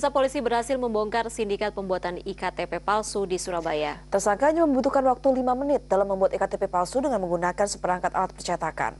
Pemirsa polisi berhasil membongkar sindikat pembuatan IKTP palsu di Surabaya. Tersangka hanya membutuhkan waktu 5 menit dalam membuat IKTP palsu dengan menggunakan seperangkat alat percetakan.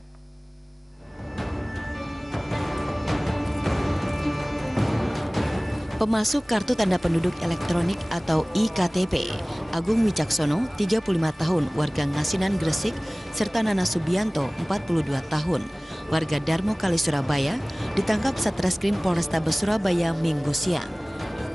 Pemasuk Kartu Tanda Penduduk Elektronik atau IKTP, Agung Wicaksono, 35 tahun, warga Ngasinan Gresik, serta Nana Subianto, 42 tahun, warga Darmo Kali Surabaya, ditangkap Satreskrim Polrestabes Surabaya minggu siang.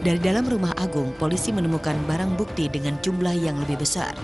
Dari dalam rumah Agung, polisi menemukan barang bukti dengan jumlah yang lebih besar.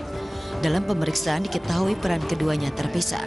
Dalam pemeriksaan diketahui peran keduanya terpisah.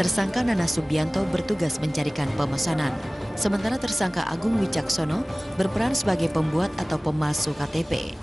Tersangka Nana Subianto bertugas mencarikan pemesanan, sementara tersangka Agung Wicaksono berperan sebagai pembuat atau pemalsu KTP.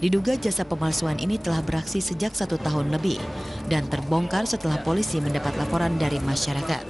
Diduga jasa pemalsuan ini telah beraksi sejak satu tahun lebih dan terbongkar setelah polisi mendapat laporan dari masyarakat.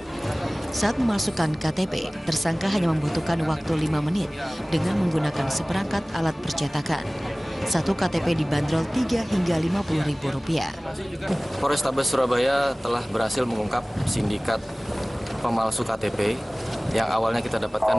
Saat memasukkan KTP, tersangka hanya membutuhkan waktu lima menit dengan menggunakan seperangkat alat percetakan. Satu KTP dibanderol 3 hingga 50 ribu rupiah. Polrestabes Surabaya telah berhasil mengungkap sindikat pemalsu KTP yang awalnya kita dapatkan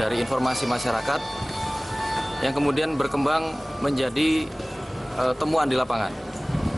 dari informasi masyarakat yang kemudian berkembang menjadi uh, temuan di lapangan.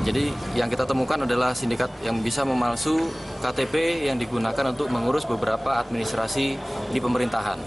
Jadi yang kita temukan adalah sindikat yang bisa memalsu KTP yang digunakan untuk mengurus beberapa administrasi di pemerintahan.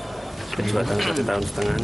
Kejuatan satu tahun setengah.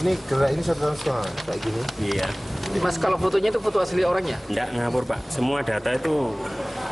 Ini gerak ini satu tahun setengah kayak gini. Iya. Mas kalau fotonya itu foto asli orangnya? Enggak ngapur pak. Semua data itu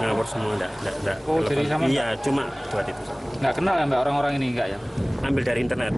ngapur semua enggak. enggak, enggak oh jadi sama? Iya cuma buat itu. Enggak kenal ya mbak orang-orang ini enggak ya? Ambil dari internet.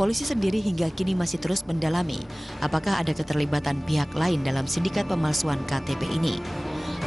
Polisi sendiri hingga kini masih terus mendalami apakah ada keterlibatan pihak lain dalam sindikat pemalsuan KTP ini.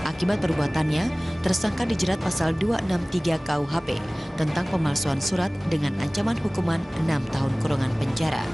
Akibat perbuatannya, tersangka dijerat pasal 263 KUHP tentang pemalsuan surat dengan ancaman hukuman 6 tahun kurungan penjara.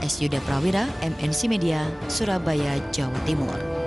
S. Yuda Prawira, MNC Media, Surabaya, Jawa Timur.